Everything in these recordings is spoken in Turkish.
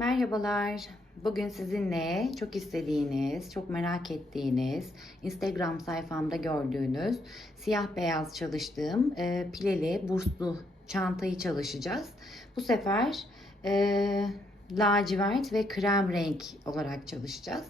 Merhabalar. Bugün sizinle çok istediğiniz, çok merak ettiğiniz, Instagram sayfamda gördüğünüz siyah beyaz çalıştığım e, pileli burslu çantayı çalışacağız. Bu sefer e, lacivert ve krem renk olarak çalışacağız.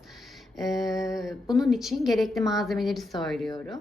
E, bunun için gerekli malzemeleri söylüyorum.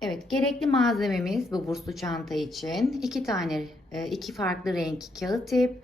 Evet, gerekli malzememiz bu burslu çanta için iki tane, e, iki farklı renk kağıt tip,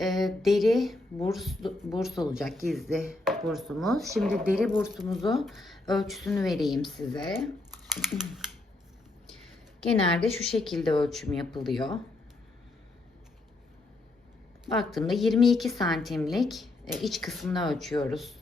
e, deri burs, burs olacak gizli bursumuz. Şimdi deri bursumuzu ölçüsünü vereyim size. Genelde şu şekilde ölçüm yapılıyor. Baktığımda 22 santimlik e, iç kısmını ölçüyoruz.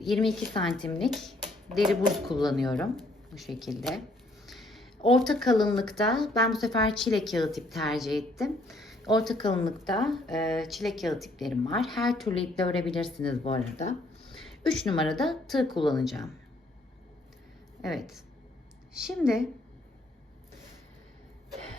22 santimlik deri burs kullanıyorum. Bu şekilde. Orta kalınlıkta ben bu sefer çile kağıt ip tercih ettim. Orta kalınlıkta e, çilek kağıt iplerim var. Her türlü iple örebilirsiniz bu arada. 3 numarada tığ kullanacağım. Evet. Şimdi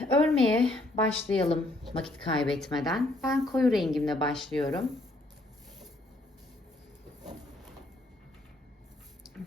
örmeye başlayalım vakit kaybetmeden. Ben koyu rengimle başlıyorum.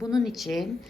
Bunun için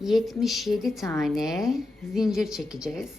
77 tane zincir çekeceğiz.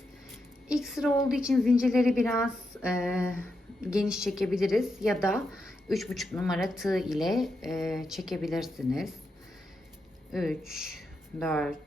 İlk sıra olduğu için zincirleri biraz e, geniş çekebiliriz ya da 3,5 numara tığ ile e, çekebilirsiniz. 3, 4,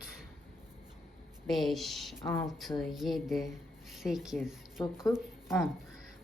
5, 6, 7, 8, 9, 10.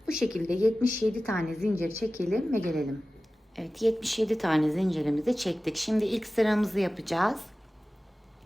Bu şekilde 77 tane zincir çekelim ve gelelim. Evet 77 tane zincirimizi çektik. Şimdi ilk sıramızı yapacağız.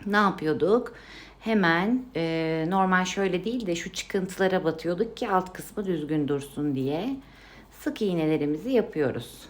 Ne yapıyorduk? Hemen e, normal şöyle değil de şu çıkıntılara batıyorduk ki alt kısmı düzgün dursun diye sık iğnelerimizi yapıyoruz.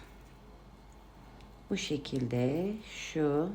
Bu şekilde şu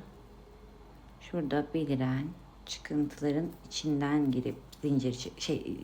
şurada beliren çıkıntıların içinden girip zincir şey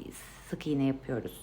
sık iğne yapıyoruz.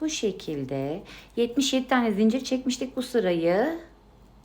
Bu şekilde 77 tane zincir çekmiştik bu sırayı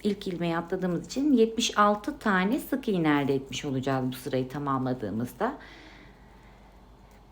ilk ilmeği atladığımız için 76 tane sık iğne elde etmiş olacağız bu sırayı tamamladığımızda.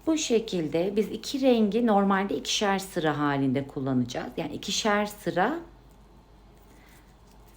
Bu şekilde biz iki rengi normalde ikişer sıra halinde kullanacağız. Yani ikişer sıra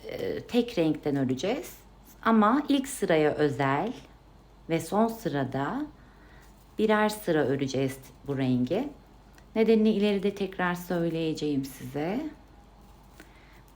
e, tek renkten öreceğiz. Ama ilk sıraya özel ve son sırada birer sıra öreceğiz bu rengi. Nedenini ileride tekrar söyleyeceğim size.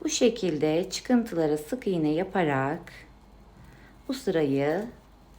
Bu şekilde çıkıntılara sık iğne yaparak bu sırayı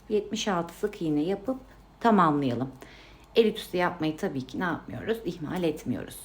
76 sık iğne yapıp tamamlayalım. El üstü yapmayı tabii ki ne yapmıyoruz? İhmal etmiyoruz.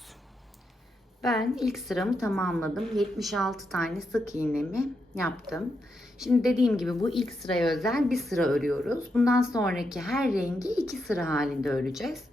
Ben ilk sıramı tamamladım. 76 tane sık iğnemi yaptım. Şimdi dediğim gibi bu ilk sıraya özel bir sıra örüyoruz. Bundan sonraki her rengi iki sıra halinde öreceğiz.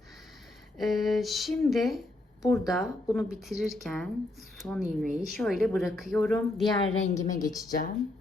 Ee, şimdi Burada bunu bitirirken son ilmeği şöyle bırakıyorum. Diğer rengime geçeceğim.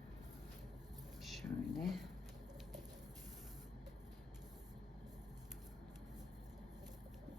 Şöyle.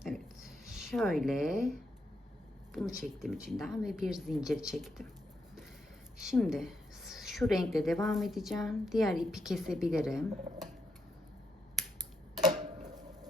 Evet. Şöyle bunu çektim içinden ve bir zincir çektim. Şimdi şu renkle devam edeceğim. Diğer ipi kesebilirim.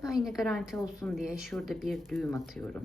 Aynı garanti olsun diye şurada bir düğüm atıyorum.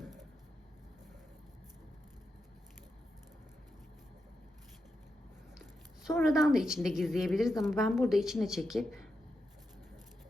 Sonradan da içinde gizleyebiliriz ama ben burada içine çekip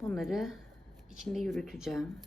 bunları içinde yürüteceğim.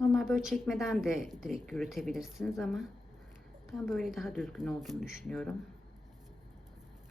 Normal böyle çekmeden de direkt yürütebilirsiniz ama ben böyle daha düzgün olduğunu düşünüyorum.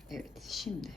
Evet şimdi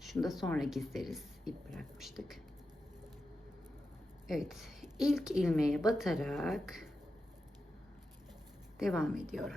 şunu da sonra gizleriz. İp bırakmıştık. Evet ilk ilmeğe batarak devam ediyorum.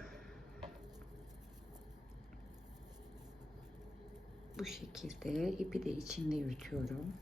Bu şekilde ipi de içinde yürütüyorum.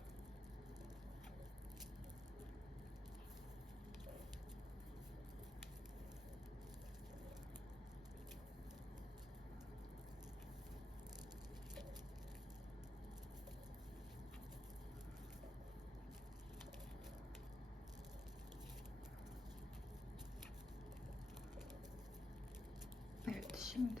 Şimdi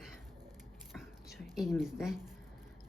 şöyle elimizde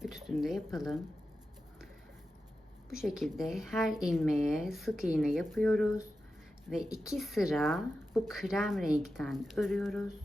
ütüsünde yapalım. Bu şekilde her ilmeğe sık iğne yapıyoruz ve iki sıra bu krem renkten örüyoruz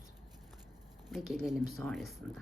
ve gelelim sonrasında.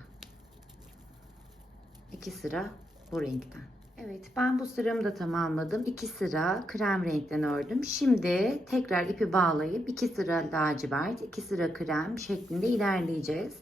İki sıra bu renkten. Evet ben bu sıramı da tamamladım. İki sıra krem renkten ördüm. Şimdi tekrar ipi bağlayıp iki sıra lacivert, iki sıra krem şeklinde ilerleyeceğiz.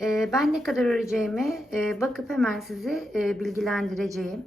Ee, ben ne kadar öreceğimi e, bakıp hemen sizi e, bilgilendireceğim.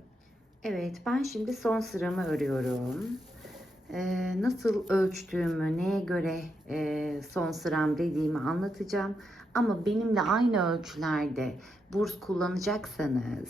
Evet ben şimdi son sıramı örüyorum. Ee, nasıl ölçtüğümü, neye göre e, son sıram dediğimi anlatacağım. Ama benimle aynı ölçülerde burs kullanacaksanız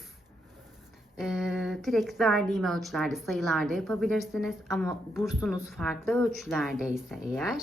e, direkt verdiğim ölçülerde sayılarda yapabilirsiniz. Ama bursunuz farklı ölçülerdeyse eğer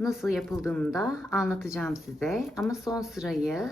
nasıl yapıldığını da anlatacağım size. Ama son sırayı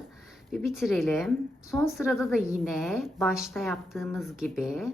bir bitirelim. Son sırada da yine başta yaptığımız gibi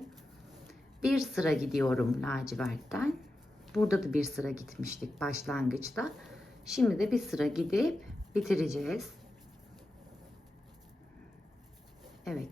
bir sıra gidiyorum lacivertten. Burada da bir sıra gitmiştik başlangıçta. Şimdi de bir sıra gidip bitireceğiz. Evet.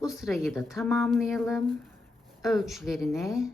Bu sırayı da tamamlayalım. Ölçülerini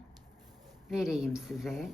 vereyim size.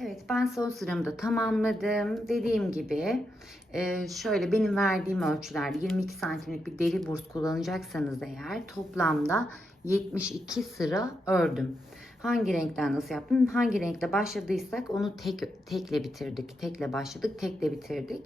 Evet ben son sıramı da tamamladım. Dediğim gibi e, şöyle benim verdiğim ölçülerde 22 santimlik bir deri burs kullanacaksanız eğer toplamda 72 sıra ördüm. Hangi renkten nasıl yaptım? Hangi renkle başladıysak onu tek tekle bitirdik. Tekle başladık, tekle bitirdik.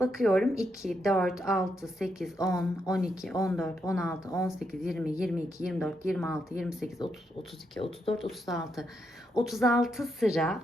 Bakıyorum 2, 4, 6, 8, 10, 12, 14, 16, 18, 20, 22, 24, 26, 28, 30, 32, 34, 36. 36 sıra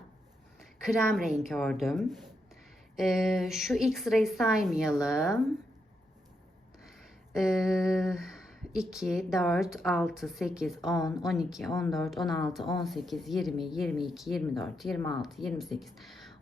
krem renk ördüm. Ee, şu ilk sırayı saymayalım. Ee, 2, 4, 6, 8, 10, 12, 14, 16, 18, 20, 22, 24, 26, 28,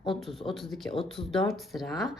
30, 32, 34 sıra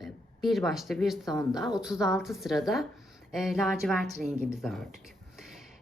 e, bir başta bir sonda 36 sırada e, lacivert rengimizi ördük.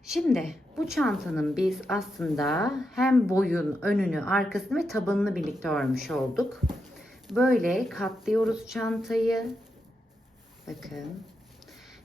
Şimdi bu çantanın biz aslında hem boyun önünü, arkasını ve tabanını birlikte örmüş olduk. Böyle katlıyoruz çantayı. Bakın.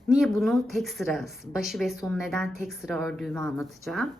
Niye bunu tek sıra, başı ve sonu neden tek sıra ördüğümü anlatacağım.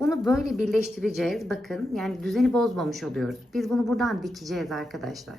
Bunu böyle birleştireceğiz. Bakın yani düzeni bozmamış oluyoruz. Biz bunu buradan dikeceğiz arkadaşlar.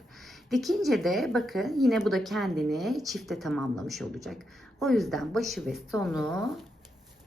Dikince de bakın yine bu da kendini çifte tamamlamış olacak. O yüzden başı ve sonu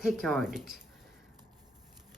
tek ördük.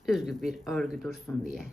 Düzgün bir örgü dursun diye.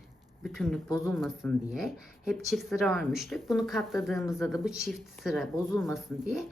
Bütünlük bozulmasın diye. Hep çift sıra örmüştük. Bunu katladığımızda da bu çift sıra bozulmasın diye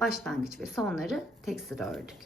başlangıç ve sonları tek sıra ördük.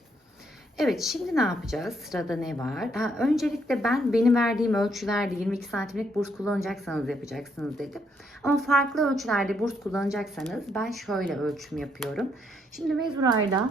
Evet şimdi ne yapacağız? Sırada ne var? Ha, öncelikle ben benim verdiğim ölçülerde 22 santimlik burs kullanacaksanız yapacaksınız dedim. Ama farklı ölçülerde burs kullanacaksanız ben şöyle ölçüm yapıyorum. Şimdi mezurayla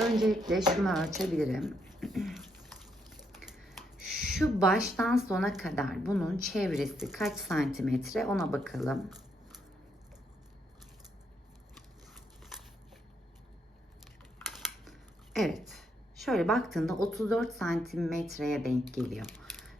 öncelikle şunu ölçebilirim. Şu baştan sona kadar bunun çevresi kaç santimetre ona bakalım. Evet. Şöyle baktığında 34 santimetreye denk geliyor.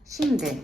Şimdi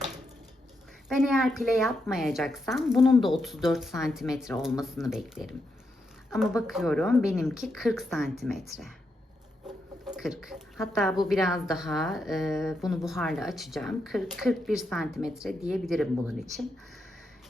ben eğer pile yapmayacaksam bunun da 34 santimetre olmasını beklerim. Ama bakıyorum benimki 40 santimetre. 40. Hatta bu biraz daha e, bunu buharla açacağım. 40 41 santimetre diyebilirim bunun için.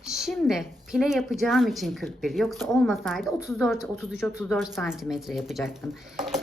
Şimdi pile yapacağım için 41 yoksa olmasaydı 34 33 34 santimetre yapacaktım.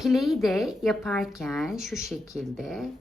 Pileyi de yaparken şu şekilde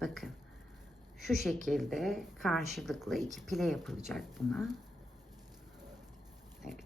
bakın şu şekilde karşılıklı iki pile yapılacak buna. Evet.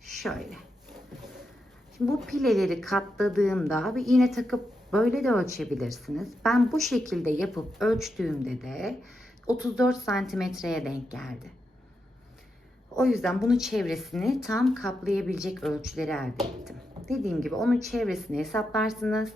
Şöyle. Bu pileleri katladığımda bir iğne takıp böyle de ölçebilirsiniz. Ben bu şekilde yapıp ölçtüğümde de 34 santimetreye denk geldi. O yüzden bunun çevresini tam kaplayabilecek ölçüleri elde ettim. Dediğim gibi onun çevresini hesaplarsınız.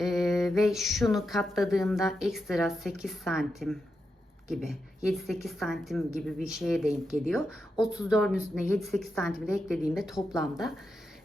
Ee, ve şunu katladığımda ekstra 8 santim gibi 7-8 santim gibi bir şeye denk geliyor. 34'ün üstüne 7-8 santim de eklediğimde toplamda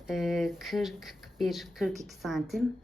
41-42 santim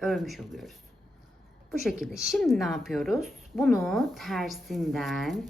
örmüş oluyoruz. Bu şekilde. Şimdi ne yapıyoruz? Bunu tersinden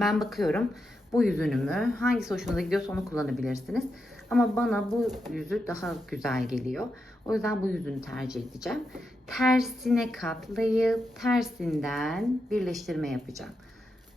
ben bakıyorum bu yüzünümü hangisi hoşunuza gidiyorsa onu kullanabilirsiniz. Ama bana bu yüzü daha güzel geliyor. O yüzden bu yüzünü tercih edeceğim. Tersine katlayıp tersinden birleştirme yapacağım.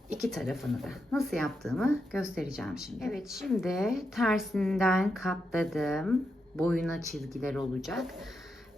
İki tarafını da. Nasıl yaptığımı göstereceğim şimdi. Evet şimdi tersinden katladım. Boyuna çizgiler olacak.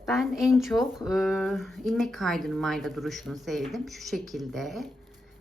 Ben en çok e, ilmek kaydırmayla duruşunu sevdim. Şu şekilde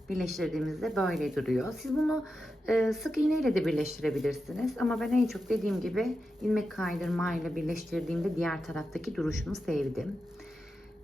birleştirdiğimizde böyle duruyor. Siz bunu e, sık iğneyle de birleştirebilirsiniz. Ama ben en çok dediğim gibi ilmek kaydırmayla birleştirdiğimde diğer taraftaki duruşunu sevdim.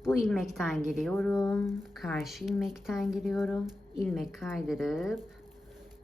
Bu ilmekten giriyorum. Karşı ilmekten giriyorum. ilmek kaydırıp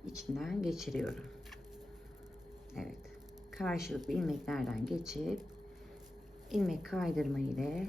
içinden geçiriyorum. Evet. Karşılıklı ilmeklerden geçip ilmek kaydırma ile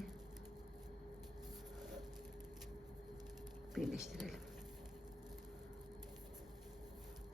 birleştirelim.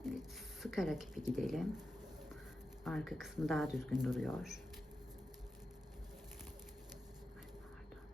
Evet, sıkarak ipi gidelim. Arka kısmı daha düzgün duruyor. Ay, pardon.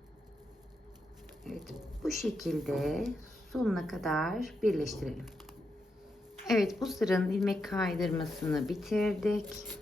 Evet, bu şekilde sonuna kadar birleştirelim. Evet, bu sıranın ilmek kaydırmasını bitirdik.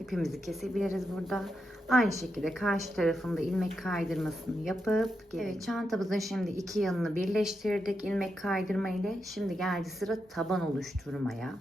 İpimizi kesebiliriz burada. Aynı şekilde karşı tarafında ilmek kaydırmasını yapıp. Evet, çantamızın şimdi iki yanını birleştirdik ilmek kaydırma ile. Şimdi geldi sıra taban oluşturmaya.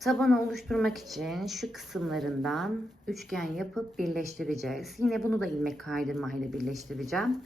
Tabanı oluşturmak için şu kısımlarından üçgen yapıp birleştireceğiz. Yine bunu da ilmek kaydırma ile birleştireceğim.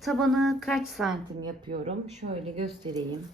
Tabanı kaç santim yapıyorum? Şöyle göstereyim.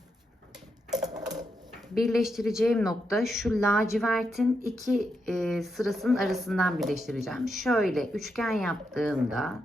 Birleştireceğim nokta şu lacivertin iki e, sırasının arasından birleştireceğim. Şöyle üçgen yaptığımda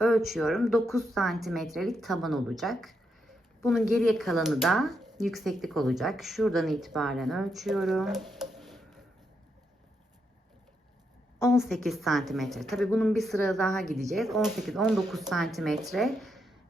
ölçüyorum 9 santimetrelik taban olacak. Bunun geriye kalanı da yükseklik olacak. Şuradan itibaren ölçüyorum. 18 santimetre. Tabi bunun bir sıra daha gideceğiz. 18-19 santimetre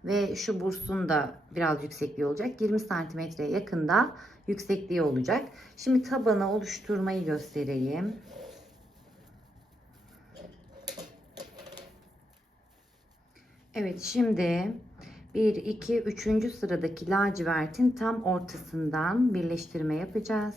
ve şu bursun da biraz yüksekliği olacak. 20 santimetreye yakında yüksekliği olacak. Şimdi tabanı oluşturmayı göstereyim. Evet şimdi 1, 2, 3. sıradaki lacivertin tam ortasından birleştirme yapacağız.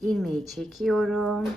İlmeği çekiyorum.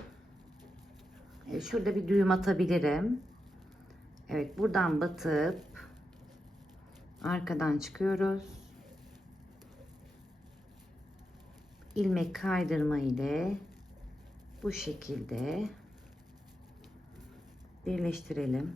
Evet, şurada bir düğüm atabilirim. Evet buradan batıp arkadan çıkıyoruz. ilmek kaydırma ile bu şekilde birleştirelim.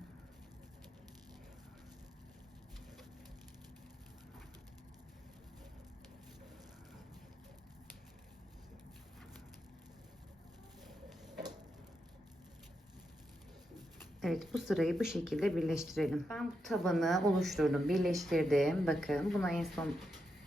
Evet bu sırayı bu şekilde birleştirelim. Ben bu tabanı oluşturdum, birleştirdim. Bakın buna en son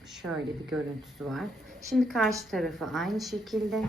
şöyle bir görüntüsü var. Şimdi karşı tarafı aynı şekilde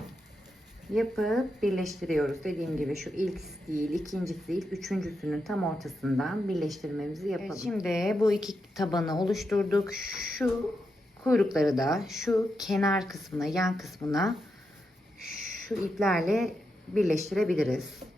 yapıp birleştiriyoruz. Dediğim gibi şu ilk değil, ikincisi değil, üçüncüsünün tam ortasından birleştirmemizi yapalım. Evet, şimdi bu iki tabanı oluşturduk. Şu kuyrukları da şu kenar kısmına, yan kısmına şu iplerle birleştirebiliriz.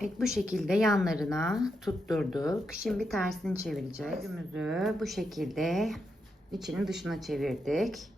Evet bu şekilde yanlarına tutturduk. Şimdi tersini çevireceğiz. Örgümüzü bu şekilde içinin dışına çevirdik.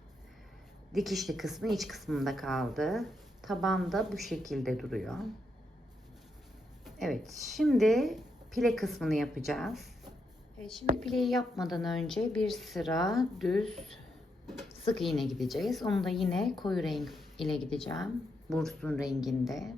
Dikişli kısmı iç kısmında kaldı. Taban da bu şekilde duruyor. Evet şimdi pile kısmını yapacağız. Evet, şimdi pileyi yapmadan önce bir sıra düz sık iğne gideceğiz. Onu da yine koyu renk ile gideceğim. Bursun renginde.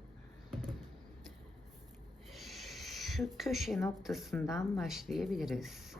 Şu köşe noktasından başlayabiliriz.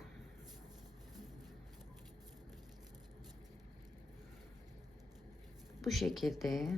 Bu şekilde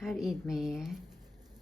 her ilmeğe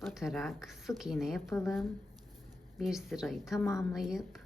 batarak sık iğne yapalım. Bir sırayı tamamlayıp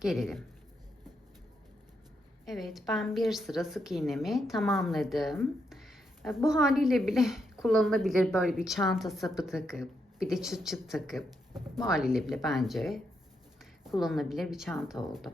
gelelim. Evet ben bir sıra sık iğnemi tamamladım. Bu haliyle bile kullanılabilir böyle bir çanta sapı takıp bir de çıt çıt takıp haliyle bile bence kullanılabilir bir çanta oldu.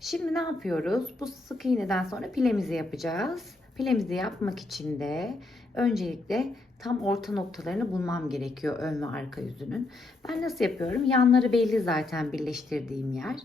Şimdi ne yapıyoruz? Bu sık iğneden sonra pilemizi yapacağız. Pilemizi yapmak için de öncelikle tam orta noktalarını bulmam gerekiyor ön ve arka yüzünün. Ben nasıl yapıyorum? Yanları belli zaten birleştirdiğim yer.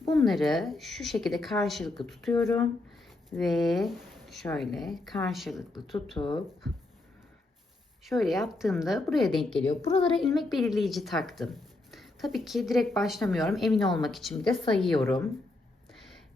Bunları şu şekilde karşılıklı tutuyorum ve şöyle karşılıklı tutup Şöyle yaptığımda buraya denk geliyor. Buralara ilmek belirleyici taktım. Tabii ki direkt başlamıyorum. Emin olmak için bir de sayıyorum.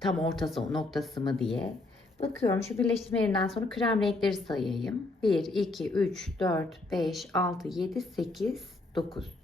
Tam ortası noktası mı diye. Bakıyorum şu birleştirme yerinden sonra krem renkleri sayayım. 1, 2, 3, 4, 5, 6, 7, 8, 9.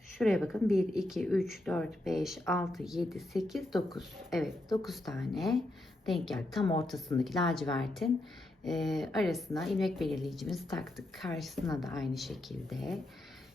Şuraya bakın. 1, 2, 3, 4, 5, 6, 7, 8, 9. Evet 9 tane denk geldi. Tam ortasındaki lacivertin e, arasına ilmek belirleyicimizi taktık. Karşısına da aynı şekilde.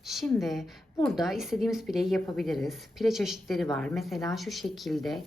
Şimdi burada istediğimiz pileyi yapabiliriz. Pile çeşitleri var. Mesela şu şekilde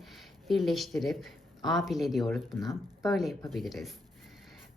birleştirip A pile diyoruz buna. Böyle yapabiliriz.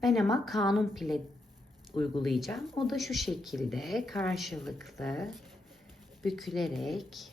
Ben ama kanun pile uygulayacağım. O da şu şekilde karşılıklı bükülerek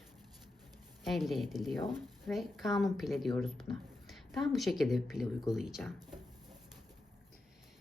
elde ediliyor ve kanun pile diyoruz buna. Ben bu şekilde pile uygulayacağım.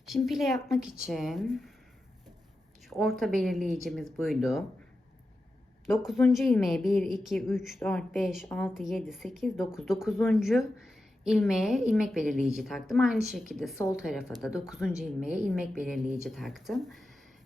Şimdi pile yapmak için şu orta belirleyicimiz buydu. 9. ilmeğe 1, 2, 3, 4, 5, 6, 7, 8, 9. 9. ilmeğe ilmek belirleyici taktım. Aynı şekilde sol tarafa da 9. ilmeğe ilmek belirleyici taktım.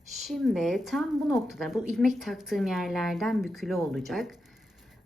Şimdi tam bu noktada bu ilmek taktığım yerlerden bükülü olacak.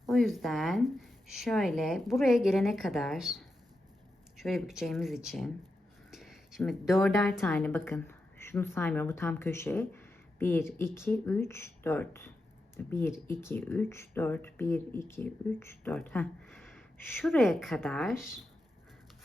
O yüzden şöyle buraya gelene kadar şöyle bükeceğimiz için şimdi dörder tane bakın. Şunu saymıyorum bu tam köşe. 1 2 3 4 1 2 3 4 1 2 3 4 Heh. şuraya kadar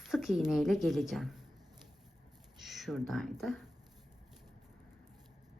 sık iğne ile geleceğim. Şuradaydı.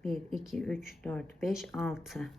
1 2 3 4 5 6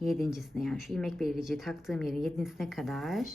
yedincisine yani şu ilmek belirleyiciyi taktığım yerin yedincisine kadar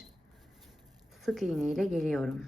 sık iğne ile geliyorum.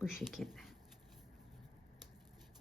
Bu şekilde.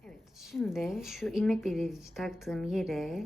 Evet şimdi şu ilmek belirleyici taktığım yere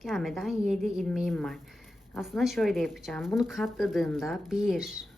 gelmeden 7 ilmeğim var. Aslında şöyle yapacağım. Bunu katladığımda 1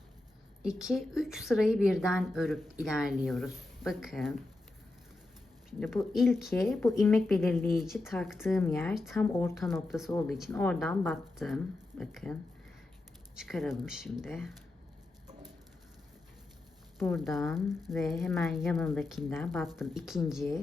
2 3 sırayı birden örüp ilerliyoruz. Bakın. Şimdi bu ilki bu ilmek belirleyici taktığım yer tam orta noktası olduğu için oradan battım. Bakın. Çıkaralım şimdi. Buradan ve hemen yanındakinden battım. İkinci.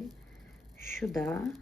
Şu da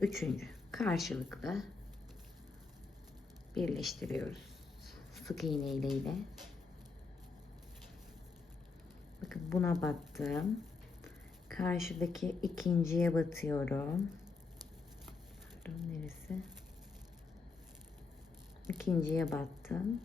üçüncü. Karşılıklı birleştiriyoruz. Sık iğne ile ile. Bakın buna battım. Karşıdaki ikinciye batıyorum. Pardon neresi? İkinciye battım.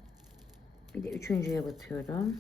Bir de üçüncüye batıyorum.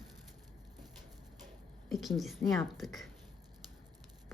İkincisini yaptık.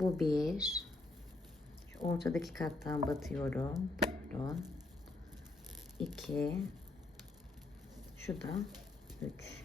Bu bir. Ortadaki kattan batıyorum. Pardon. İki. Şu da üç.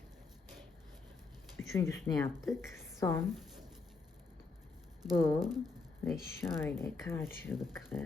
Üçüncüsünü yaptık. Son bu ve şöyle karşılıklı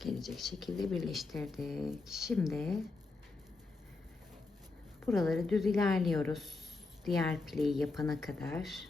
gelecek şekilde birleştirdik. Şimdi buraları düz ilerliyoruz. Diğer pileyi yapana kadar.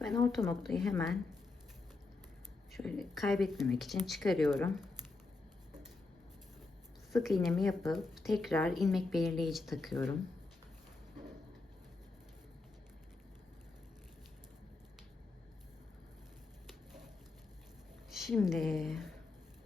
Ben orta noktayı hemen şöyle kaybetmemek için çıkarıyorum. Sık iğnemi yapıp tekrar ilmek belirleyici takıyorum. Şimdi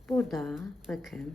burada bakın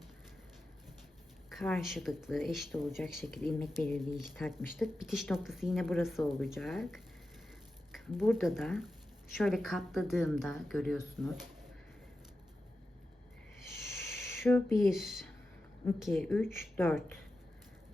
karşılıklı eşit olacak şekilde ilmek belirleyici takmıştık. Bitiş noktası yine burası olacak. Burada da şöyle katladığımda görüyorsunuz. Şu 1, 2, 3, 4.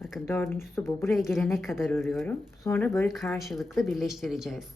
Bakın dördüncüsü bu. Buraya gelene kadar örüyorum. Sonra böyle karşılıklı birleştireceğiz.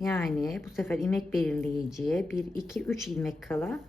Yani bu sefer ilmek belirleyiciye 1, 2, 3 ilmek kala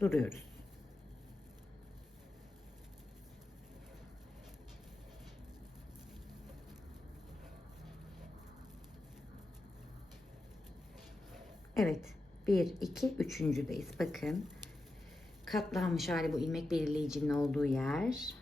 duruyoruz. Evet. 1, 2, üçüncüdeyiz. Bakın. Katlanmış hali bu ilmek belirleyicinin olduğu yer.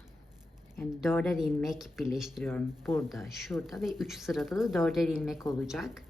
Yani dörder ilmek birleştiriyorum. Burada, şurada ve üç sırada da dörder ilmek olacak.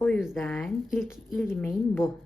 O yüzden ilk ilmeğim bu.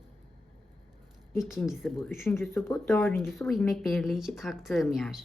İkincisi bu. Üçüncüsü bu. Dördüncüsü bu ilmek belirleyici taktığım yer.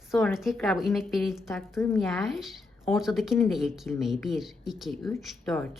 Sonra tekrar bu ilmek belirleyici taktığım yer ortadakinin de ilk ilmeği. 1, 2, 3, 4.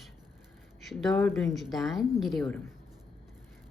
Şu dördüncüden giriyorum.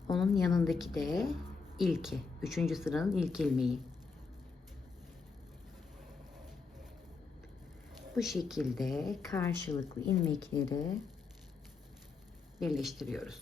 Onun yanındaki de ilki. Üçüncü sıranın ilk ilmeği. Bu şekilde karşılıklı ilmekleri birleştiriyoruz.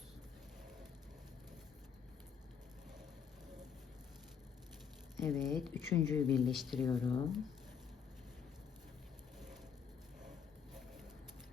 Evet, üçüncüyü birleştiriyorum.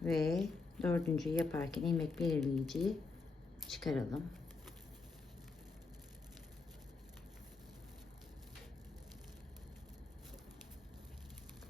Ve dördüncüyü yaparken ilmek belirleyiciyi çıkaralım.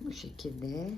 Bu şekilde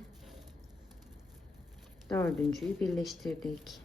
dördüncüyü birleştirdik.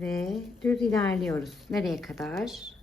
Ve düz ilerliyoruz. Nereye kadar?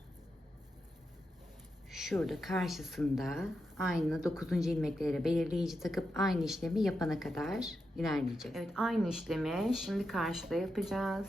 Şurada karşısında aynı 9. ilmeklere belirleyici takıp aynı işlemi yapana kadar ilerleyeceğiz. Evet aynı işlemi şimdi karşıda yapacağız.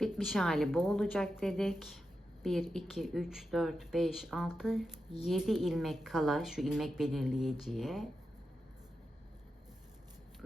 Bitmiş hali bu olacak dedik. 1, 2, 3, 4, 5, 6, 7 ilmek kala şu ilmek belirleyiciye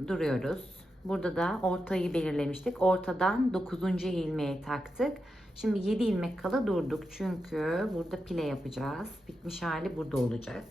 duruyoruz. Burada da ortayı belirlemiştik. Ortadan 9. ilmeğe taktık. Şimdi 7 ilmek kala durduk. Çünkü burada pile yapacağız. Bitmiş hali burada olacak.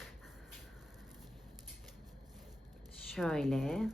Şöyle.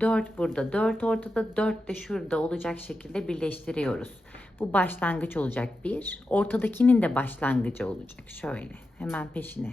4 burada, 4 ortada, 4 de şurada olacak şekilde birleştiriyoruz. Bu başlangıç olacak bir. Ortadakinin de başlangıcı olacak. Şöyle. Hemen peşine.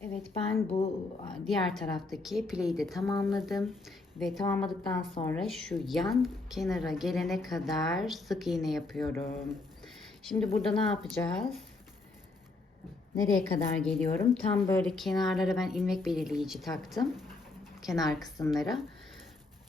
Evet ben bu diğer taraftaki pileyi de tamamladım. Ve tamamladıktan sonra şu yan kenara gelene kadar sık iğne yapıyorum. Şimdi burada ne yapacağız? Nereye kadar geliyorum? Tam böyle kenarlara ben ilmek belirleyici taktım. Kenar kısımlara.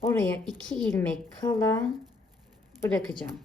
Oraya iki ilmek kala bırakacağım.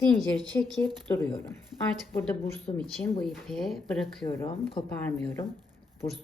Zincir çekip duruyorum. Artık burada bursum için bu ipi bırakıyorum. Koparmıyorum. Burs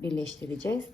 birleştireceğiz.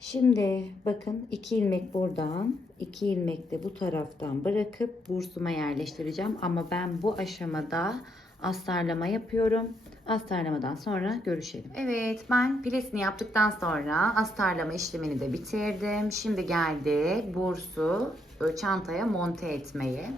Şimdi bakın iki ilmek buradan, iki ilmek de bu taraftan bırakıp bursuma yerleştireceğim. Ama ben bu aşamada astarlama yapıyorum. Astarlamadan sonra görüşelim. Evet ben pilesini yaptıktan sonra astarlama işlemini de bitirdim. Şimdi geldi bursu çantaya monte etmeye.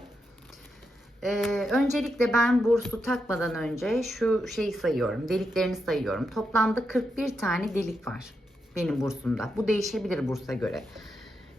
Ee, öncelikle ben bursu takmadan önce şu şeyi sayıyorum. Deliklerini sayıyorum. Toplamda 41 tane delik var benim bursumda. Bu değişebilir bursa göre.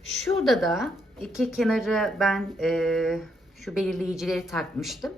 Şurada da iki kenarı ben e, şu belirleyicileri takmıştım.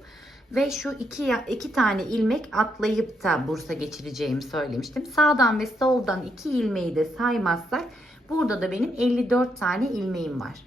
Ve şu iki, iki tane ilmek atlayıp da bursa geçireceğimi söylemiştim. Sağdan ve soldan iki ilmeği de saymazsak burada da benim 54 tane ilmeğim var.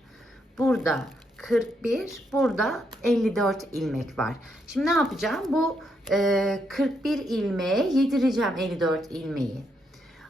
Burada 41, burada 54 ilmek var. Şimdi ne yapacağım? Bu e, 41 ilmeğe yedireceğim 54 ilmeği.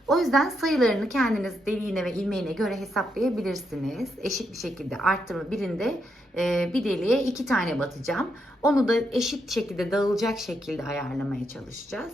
O yüzden sayılarını kendiniz deliğine ve ilmeğine göre hesaplayabilirsiniz. Eşit bir şekilde arttırma birinde e, bir deliğe iki tane batacağım. Onu da eşit şekilde dağılacak şekilde ayarlamaya çalışacağız.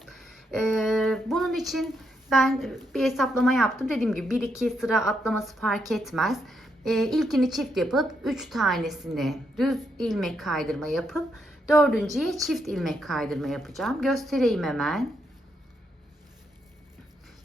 E, bunun için ben bir hesaplama yaptım. Dediğim gibi 1-2 sıra atlaması fark etmez. E, ilkini çift yapıp 3 tanesini düz ilmek kaydırma yapıp dördüncüye çift ilmek kaydırma yapacağım. Göstereyim hemen.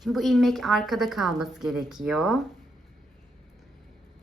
Şimdi bu ilmek arkada kalması gerekiyor.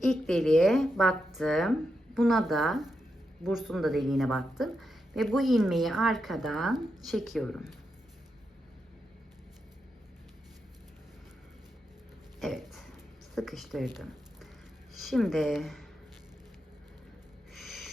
İlk deliğe battım. Buna da bursun da deliğine battım. Ve bu ilmeği arkadan çekiyorum. Evet. Sıkıştırdım. Şimdi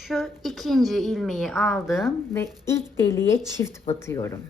şu ikinci ilmeği aldım ve ilk deliğe çift batıyorum.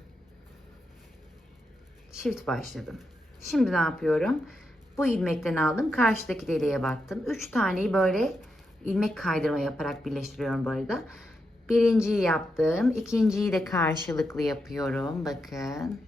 Çift başladım. Şimdi ne yapıyorum? Bu ilmekten aldım. Karşıdaki deliğe battım. 3 taneyi böyle ilmek kaydırma yaparak birleştiriyorum bu arada. Birinciyi yaptım. ikinciyi de karşılıklı yapıyorum. Bakın.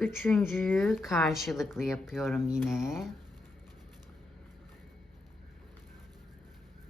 Üçüncüyü karşılıklı yapıyorum yine.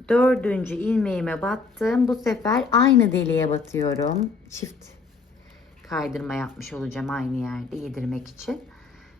Dördüncü ilmeğime battım. Bu sefer aynı deliğe batıyorum. Çift kaydırma yapmış olacağım aynı yerde yedirmek için.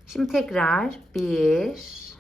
Şimdi tekrar bir,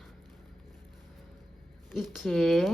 iki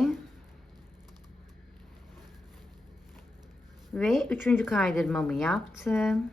ve üçüncü kaydırmamı yaptım.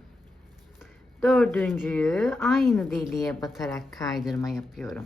Dördüncüyü aynı deliğe batarak kaydırma yapıyorum.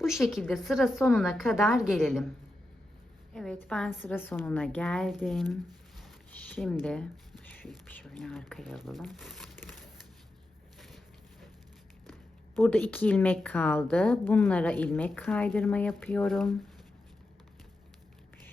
Bu şekilde sıra sonuna kadar gelelim. Evet ben sıra sonuna geldim. Şimdi şu ipi şöyle arkaya alalım. Burada iki ilmek kaldı. Bunlara ilmek kaydırma yapıyorum.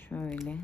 Şöyle.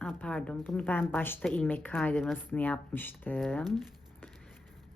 Aa, pardon bunu ben başta ilmek kaydırmasını yapmıştım.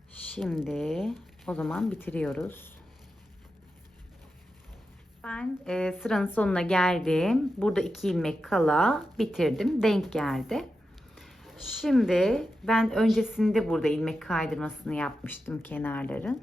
Şimdi o zaman bitiriyoruz. Ben e, sıranın sonuna geldim. Burada iki ilmek kala bitirdim. Denk geldi. Şimdi ben öncesinde burada ilmek kaydırmasını yapmıştım kenarların.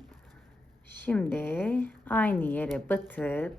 Şimdi aynı yere batıp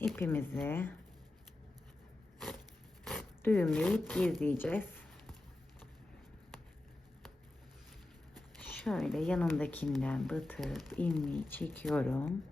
ipimizi düğümleyip gizleyeceğiz. Şöyle yanındakinden batıp ilmeği çekiyorum.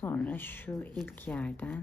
Sonra şu ilk yerden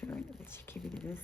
şöyle çekebiliriz.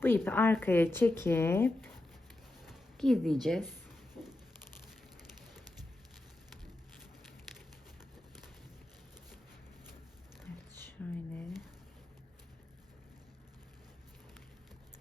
Bu ipi arkaya çekip gizleyeceğiz. Evet şöyle.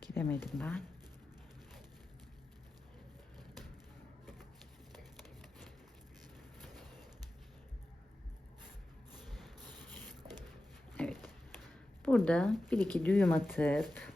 Giremedim ben. Evet. Burada bir iki düğüm atıp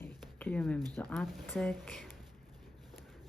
Evet, düğümümüzü attık.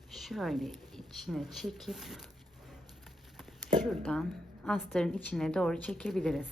Şöyle içine çekip şuradan astarın içine doğru çekebiliriz.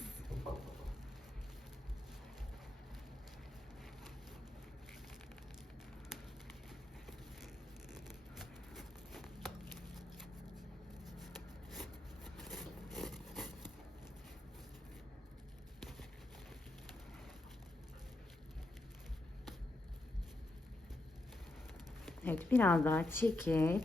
Evet biraz daha çekip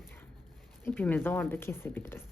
ipimizi orada kesebiliriz.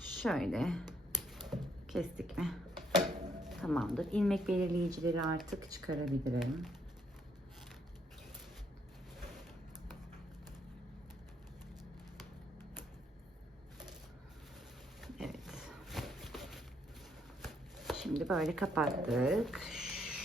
Şöyle kestik mi? Tamamdır. İlmek belirleyicileri artık çıkarabilirim. Evet. Şimdi böyle kapattık.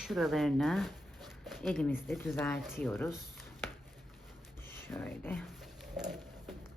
Şuralarını elimizle düzeltiyoruz. Şöyle.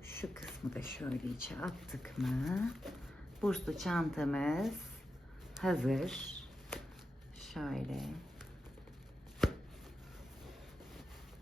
Şu kısmı da şöyle içe attık mı? Burslu çantamız hazır. Şöyle.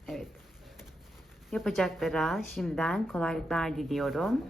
Evet. Yapacaklara şimdiden kolaylıklar diliyorum.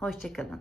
Hoşçakalın.